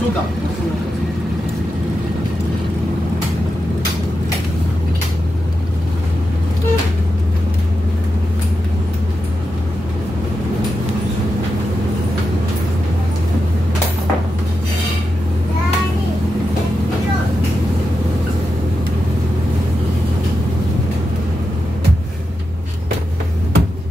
猪港。